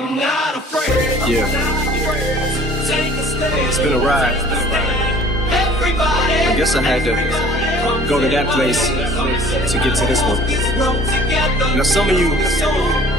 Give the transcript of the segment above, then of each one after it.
I'm not afraid. Yeah. Take a stand. It's been a ride. Everybody. I guess I had to go to that place to get to this one. Now, some of you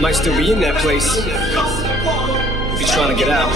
might still be in that place. If you're trying to get out,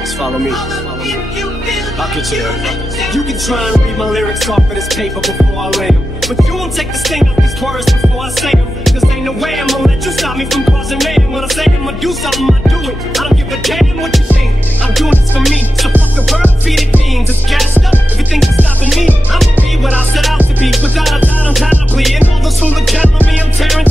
just follow me. I'll get you there. You can try and read my lyrics off of this paper before I lay them. But you won't take the sting out these words before I say them. Cause ain't no way I'm gonna let you stop me from causing mayhem. When I say I'm gonna do something, I do it. I don't give a damn what you think. I'm doing this for me.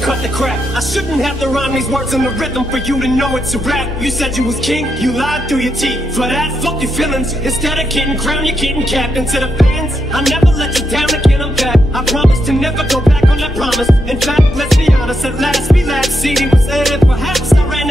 Cut the crap. I shouldn't have to rhyme these words in the rhythm for you to know it's a rap. You said you was king, you lied through your teeth. For that, fuck your feelings. Instead of getting crowned, you're getting capped. And to the fans, I never let you down again, I'm back. I promise to never go back on that promise. In fact, let's be honest, at last we laughed. CD was aired, perhaps I ran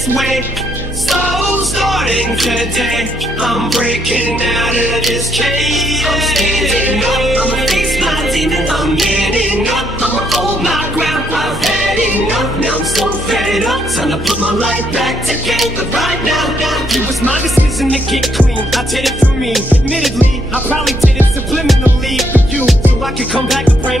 today, I'm breaking out of this cage. I'm standing up, I'ma face my demons. I'm getting up, I'ma hold my ground. I've had enough, now I'm so fed up. Time to put my life back together right now. now. It was my decision to get clean. I did it for me. Admittedly, I probably did it subliminally for you. So I could come back to brain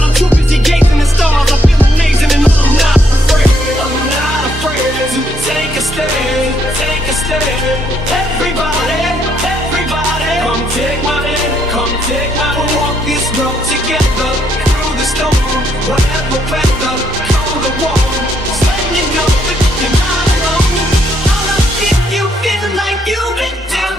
but I'm too busy gazing at stars. I feel amazing and I'm not afraid. I'm not afraid to take a stand, take a stand.